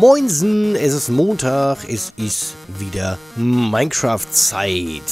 Moinsen, es ist Montag, es ist wieder Minecraft-Zeit.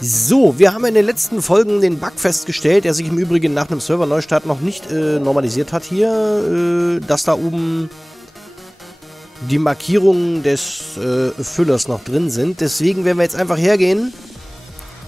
So, wir haben in den letzten Folgen den Bug festgestellt, der sich im Übrigen nach einem Server-Neustart noch nicht äh, normalisiert hat hier, äh, dass da oben die Markierungen des äh, Füllers noch drin sind. Deswegen werden wir jetzt einfach hergehen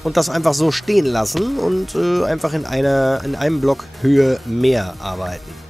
und das einfach so stehen lassen und äh, einfach in, einer, in einem Block Höhe mehr arbeiten.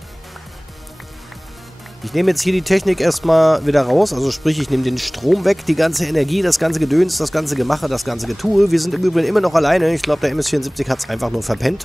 Ich nehme jetzt hier die Technik erstmal wieder raus. Also sprich, ich nehme den Strom weg, die ganze Energie, das ganze Gedöns, das ganze Gemache, das ganze Getue. Wir sind im Übrigen immer noch alleine. Ich glaube, der MS-74 hat es einfach nur verpennt.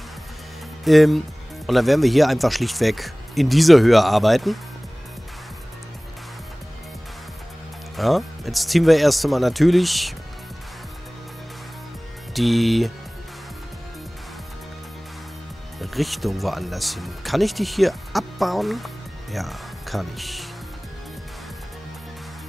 Ähm, und dann werden wir hier einfach schlichtweg in dieser Höhe arbeiten. Ja, jetzt ziehen wir erst einmal natürlich die Richtung woanders hin. Kann ich dich hier abbauen? Ja kann ich.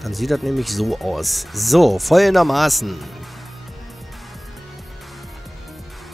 Dann sieht das nämlich so aus. So, folgendermaßen.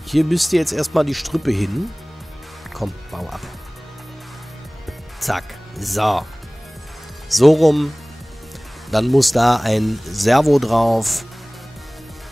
Hier müsste jetzt erstmal die Strüppe hin. Komm, bau ab. Zack. So. So rum. Dann muss da ein Servo drauf.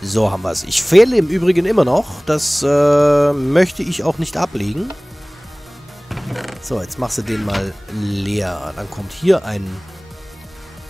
So haben wir es. Ich fehle im Übrigen immer noch. Das äh, möchte ich auch nicht ablegen. So, jetzt machst du den mal leer. Dann kommt hier ein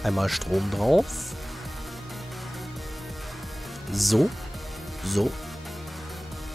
einmal Strom drauf. So. So.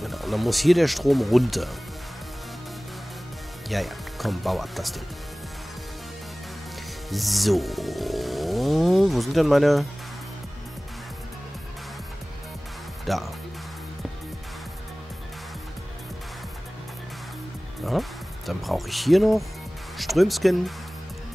Genau. Und dann muss hier der Strom runter. Ja, ja. Komm, bau ab das Ding. So. Wo sind denn meine... Da. Dann brauche ich hier noch Strömskin.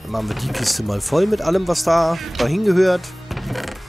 Dann machen wir die Kiste mal voll mit allem, was da dahin gehört.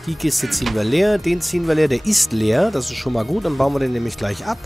Die Kiste ziehen wir leer. Den ziehen wir leer. Der ist leer. Das ist schon mal gut. Dann bauen wir den nämlich gleich ab.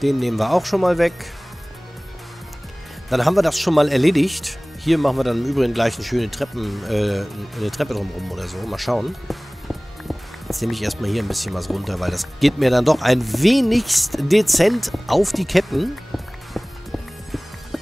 Den nehmen wir auch schon mal weg. Dann haben wir das schon mal erledigt. Hier machen wir dann im Übrigen gleich eine schöne Treppen, äh, eine Treppe drumherum oder so. Mal schauen. Jetzt nehme ich erstmal hier ein bisschen was runter, weil das geht mir dann doch ein wenigst dezent auf die Ketten.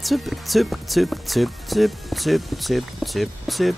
Zip, zip, zip, zip, zip, zip, zip, zip, zip.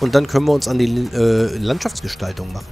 Und dann können wir uns an die äh, Landschaftsgestaltung machen.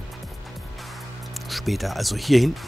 Später, also hier hinten.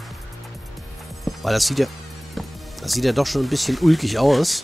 Weil das sieht ja... Das sieht ja doch schon ein bisschen ulkig aus.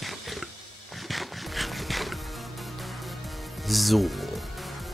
So.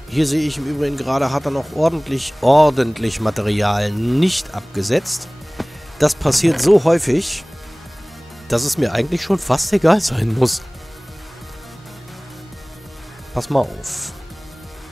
Hier sehe ich im Übrigen gerade, hat er noch ordentlich, ordentlich Material nicht abgesetzt. Das passiert so häufig dass es mir eigentlich schon fast egal sein muss. Pass mal auf.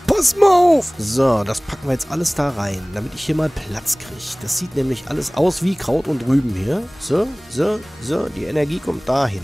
Pass mal auf! So, das packen wir jetzt alles da rein, damit ich hier mal Platz kriege. Das sieht nämlich alles aus wie Kraut und Rüben hier. So, so, so, die Energie kommt dahin.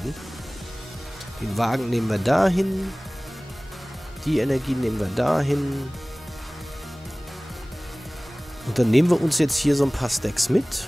Den Wagen nehmen wir dahin. Die Energie nehmen wir dahin. Und dann nehmen wir uns jetzt hier so ein paar Stacks mit.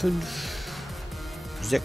5, 6,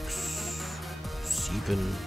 7,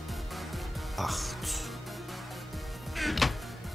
8.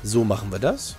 So machen wir das.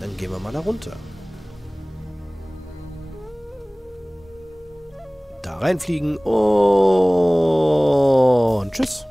Dann gehen wir mal da runter. Da reinfliegen und tschüss.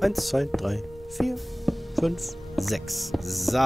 1, 2, 3, 4, 5, 6. So,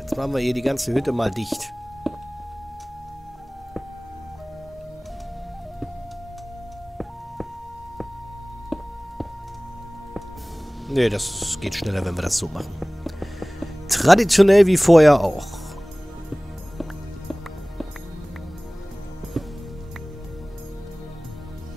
jetzt machen wir hier die ganze Hütte mal dicht. Nee, das geht schneller, wenn wir das so machen. Traditionell wie vorher auch.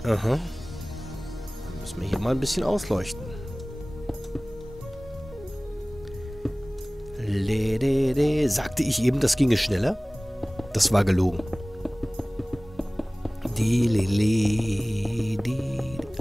Aha. Dann müssen wir hier mal ein bisschen ausleuchten. Ledede. Sagte ich eben, das ginge schneller? Das war gelogen.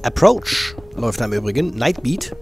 Approach läuft da im Übrigen. Nightbeat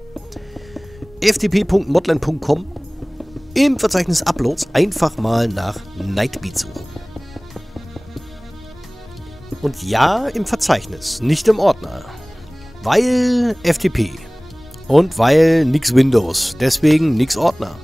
ftp.modland.com im Verzeichnis Uploads einfach mal nach Nightbeat suchen. Und ja, im Verzeichnis, nicht im Ordner. Weil FTP. Und weil nix Windows. Deswegen nix Ordner.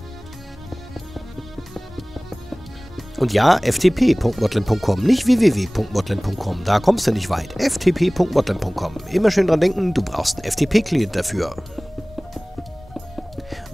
Und ja, ftp.modlin.com, nicht www.modlin.com. Da kommst du nicht weit. ftp.modlin.com. Immer schön dran denken, du brauchst einen FTP-Client dafür.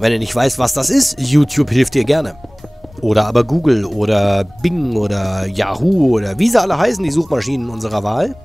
Wenn du nicht weißt, was das ist, YouTube hilft dir gerne. Oder aber Google oder Bing oder Yahoo oder wie sie alle heißen, die Suchmaschinen unserer Wahl.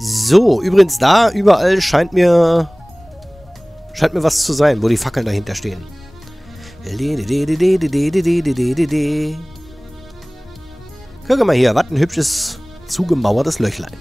So, übrigens da überall scheint mir scheint mir was zu sein, wo die Fackeln dahinter stehen. Guck mal hier, was ein hübsches zugemauertes Löchlein.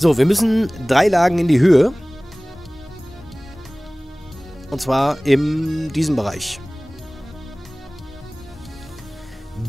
So, wir müssen drei Lagen in die Höhe. Und zwar in diesem Bereich.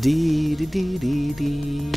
Die, die, die, die, die.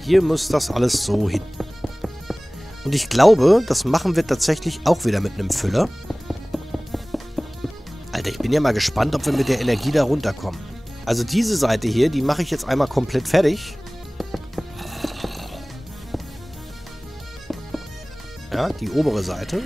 Hier muss das alles so hin. Und ich glaube, das machen wir tatsächlich auch wieder mit einem Füller. Alter, ich bin ja mal gespannt, ob wir mit der Energie da runterkommen. Also diese Seite hier, die mache ich jetzt einmal komplett fertig. Ja, die obere Seite.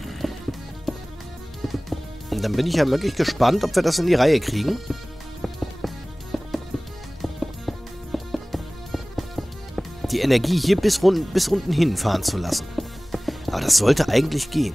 Und dann bin ich ja wirklich gespannt, ob wir das in die Reihe kriegen. Die Energie hier bis, bis unten hinfahren zu lassen. Aber das sollte eigentlich gehen.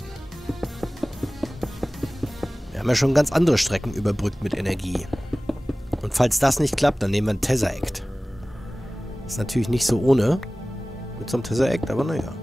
Wir haben ja schon ganz andere Strecken überbrückt mit Energie. Falls das nicht klappt, dann nehmen wir einen Tesseract. Ist natürlich nicht so ohne. Mit so einem Tesseract, aber naja.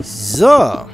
So.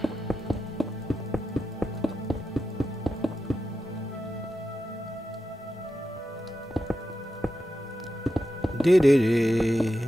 De, de, de.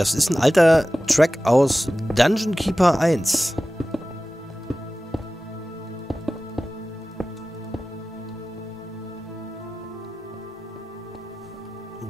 Das ist ein alter Track aus Dungeon Keeper 1.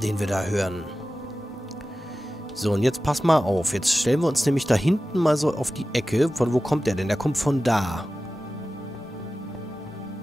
Den wir da hören. So, und jetzt pass mal auf. Jetzt stellen wir uns nämlich da hinten mal so auf die Ecke. Von wo kommt der denn? Der kommt von da.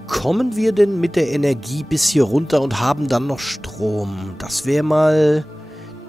Kommen wir denn mit der Energie bis hier runter und haben dann noch Strom? Das wäre mal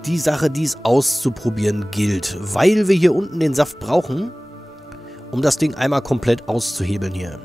die Sache, die es auszuprobieren gilt. Weil wir hier unten den Saft brauchen, um das Ding einmal komplett auszuhebeln hier.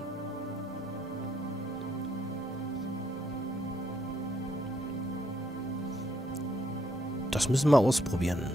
Das müssen wir ausprobieren.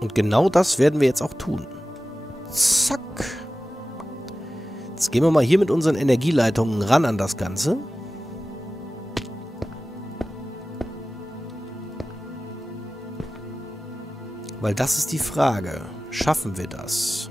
Und genau das werden wir jetzt auch tun. Zack. Jetzt gehen wir mal hier mit unseren Energieleitungen ran an das Ganze. Weil das ist die Frage. Schaffen wir das?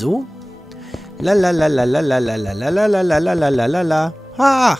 So. La la la la la la la la la la la la la la la la. Ha!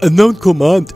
Unknown Command.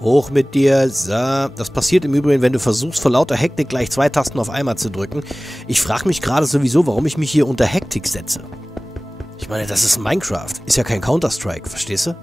Hoch mit dir. So. Das passiert im Übrigen, wenn du versuchst, vor lauter Hektik gleich zwei Tasten auf einmal zu drücken. Ich frage mich gerade sowieso, warum ich mich hier unter Hektik setze. Ich meine, das ist Minecraft. Ist ja kein Counter-Strike, verstehst du?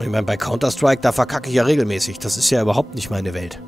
Ich meine, bei Counter-Strike, da verkacke ich ja regelmäßig. Das ist ja überhaupt nicht meine Welt.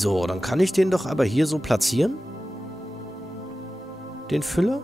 So, dann kann ich den doch aber hier so platzieren. Den Füller.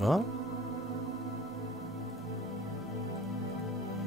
Ja.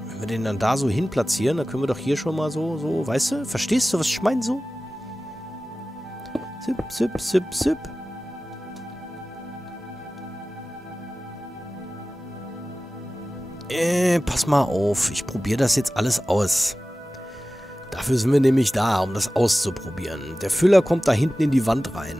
Wenn wir den dann da so hin platzieren, dann können wir doch hier schon mal so, so, weißt du? Verstehst du, was ich meine so? Zip, zip, zip, zip. Äh, pass mal auf. Ich probiere das jetzt alles aus. Dafür sind wir nämlich da, um das auszuprobieren. Der Füller kommt da hinten in die Wand rein.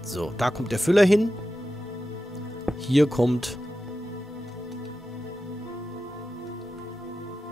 So, da kommt der Füller hin. Hier kommt...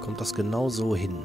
Kommt das genau so hin.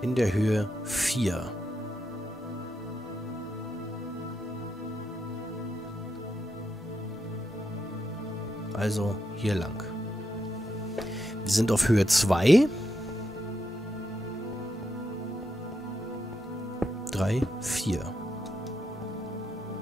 in der Höhe 4. Also hier lang. Wir sind auf Höhe 2. 3, 4.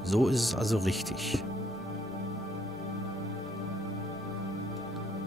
So ist es also richtig.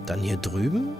Dann hier drüben.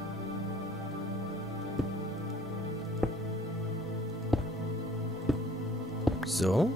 So.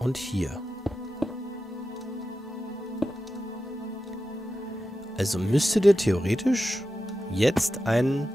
Und hier. Also müsste der theoretisch jetzt einen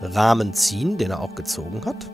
Rahmen ziehen, den er auch gezogen hat.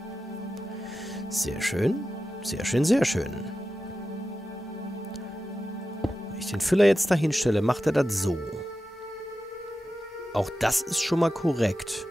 Sehr schön. Sehr schön, sehr schön. Wenn ich den Füller jetzt dahin stelle, macht er das so. Auch das ist schon mal korrekt.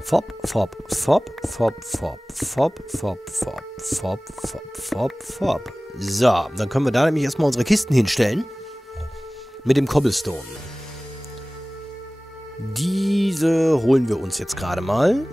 Fop, fop, fop, fop, fop, fop, fop, fop, fop, fop, fop, fop. So, dann können wir da nämlich erstmal unsere Kisten hinstellen mit dem Cobblestone. Diese holen wir uns jetzt gerade mal.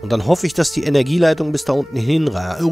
Und dann hoffe ich, dass die Energieleitung bis da unten hinreicht.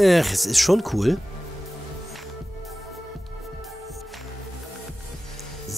Ach, es ist schon cool.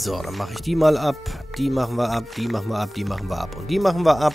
So, dann mache ich die mal ab. Die machen wir ab, die machen wir ab, die machen wir ab. Und die machen wir ab.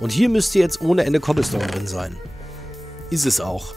Und hier müsste jetzt ohne Ende Cobblestone drin sein. Ist es auch.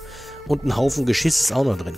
Und ein Haufen Geschiss ist auch noch drin.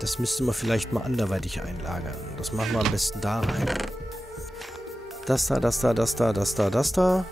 Das müsste man vielleicht mal anderweitig einlagern. Das machen wir am besten da rein. Das da, das da, das da, das da, das da.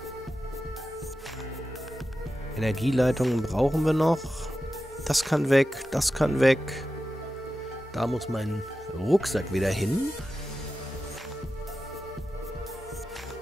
Energieleitungen brauchen wir noch. Das kann weg, das kann weg. Da muss mein Rucksack wieder hin.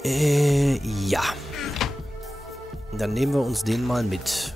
Äh, ja. Dann nehmen wir uns den mal mit.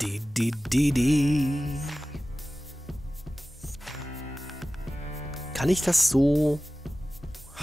Die, die, die, die. Kann ich das so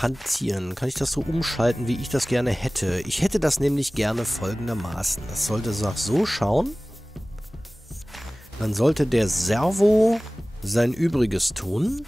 hantieren? Kann ich das so umschalten, wie ich das gerne hätte? Ich hätte das nämlich gerne folgendermaßen. Das sollte so schauen. Dann sollte der Servo sein Übriges tun.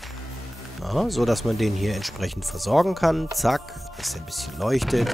Ja, so dass man den hier entsprechend versorgen kann. Zack, dass er ein bisschen leuchtet.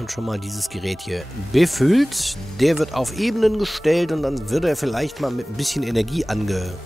Und schon mal dieses Gerät hier befüllt. Der wird auf Ebenen gestellt und dann wird er vielleicht mal mit ein bisschen Energie angezogen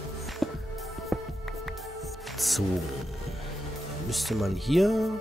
müsste man hier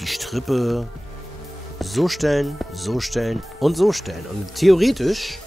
die Strippe so stellen, so stellen und so stellen. Und theoretisch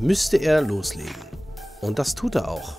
müsste er loslegen. Und das tut er auch.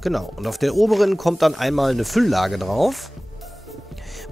Genau. Und auf der oberen kommt dann einmal eine Fülllage drauf.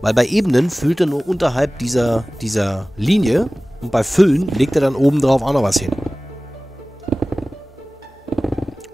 Weil bei Ebenen füllt er nur unterhalb dieser, dieser Linie und bei Füllen legt er dann oben drauf auch noch was hin.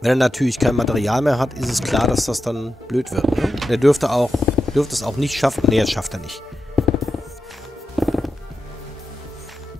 Wenn er natürlich kein Material mehr hat, ist es klar, dass das dann blöd wird. Ne? Der dürfte auch, dürfte es auch nicht schaffen. Ne, das schafft er nicht.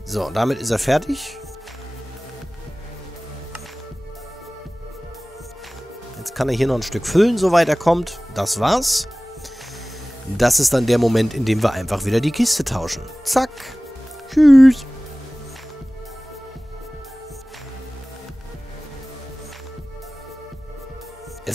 So, damit ist er fertig. Jetzt kann er hier noch ein Stück füllen, soweit er kommt. Das war's. Das ist dann der Moment, in dem wir einfach wieder die Kiste tauschen. Zack. Tschüss.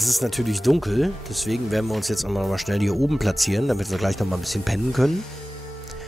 Es ist natürlich dunkel, deswegen werden wir uns jetzt einmal mal schnell hier oben platzieren, damit wir gleich noch mal ein bisschen pennen können.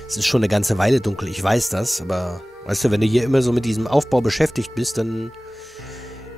Es ist schon eine ganze Weile dunkel, ich weiß das, aber weißt du, wenn du hier immer so mit diesem Aufbau beschäftigt bist, dann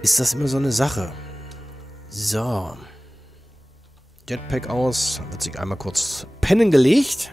ist das immer so eine Sache. So. Jetpack aus, wird sich einmal kurz pennen gelegt.